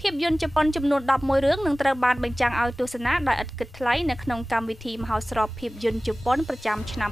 ភាពយន្តជប៉ុនចំនួន11រឿងនឹងត្រូវបានបញ្ចាំងឲ្យទស្សនាដោយឥតគិតថ្លៃនៅក្នុងកម្មវិធីមហោស្រពភាពយន្តជប៉ុនប្រចាំឆ្នាំ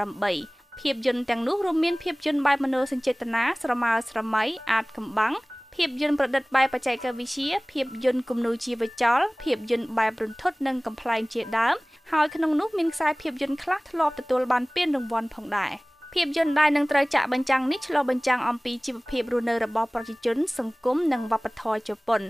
2018ភាពយន្តទាំងនោះរួមមានភាពយន្តបែបមនោសញ្ចេតនាស្រមើស្រមៃអាតកំបាំងភាពយន្តប្រឌិតបែបបច្ចេកវិទ្យាភាពយន្តគំនូរជីវចលភាពយន្តបែបរន្ធត់និងកំ pl ែងជាដើមហើយក្នុងនោះមានខ្សែភាពយន្តខ្លះធ្លាប់ទទួលបានពានរង្វាន់ផងដែរ ភាពយន្តដែលនឹងត្រូវចាក់បញ្ចាំងនេះឆ្លុះបញ្ចាំងអំពីជីវភាពរស់នៅរបស់ប្រជាជនសង្គមនិងវប្បធម៌ជប៉ុន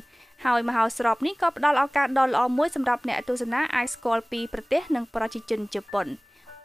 ហើយមហោស្រពនេះក៏ផ្ដល់ឱកាសដ៏ល្អមួយសម្រាប់អ្នកទស្សនាអាចស្គាល់ពីប្រទេសនិងប្រជាជនជប៉ុន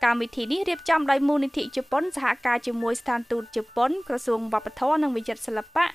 កម្មវិធីនេះរៀបចំដោយមូលនិធិជប៉ុនសហការជាមួយស្ថានទូតជប៉ុនក្រសួងវប្បធម៌និងវិចិត្រសិល្បៈ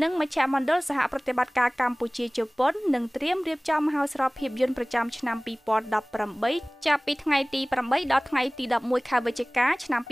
និងមជ្ឈមណ្ឌលសហប្រតិបត្តិការកម្ពុជាជប៉ុននឹងត្រៀមរៀបចំមហោស្រពភាពយន្តប្រចាំឆ្នាំ2018ចាប់ពីថ្ងៃទី8ដល់ថ្ងៃទី11ខែវិច្ឆិកាឆ្នាំ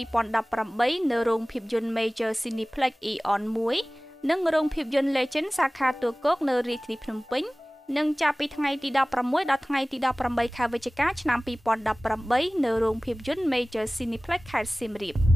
2018នៅរោងភាពយន្ត Major Cineplex Eon 1និងរោងភាពយន្ត Legend សាខាទួលគោកនៅរាជធានីភ្នំពេញនិងចាប់ពីថ្ងៃទី16ដល់ថ្ងៃទី18ខែវិច្ឆិកាឆ្នាំ2018នៅរោងភាពយន្ត Major Cineplex ខេត្តសៀមរាប។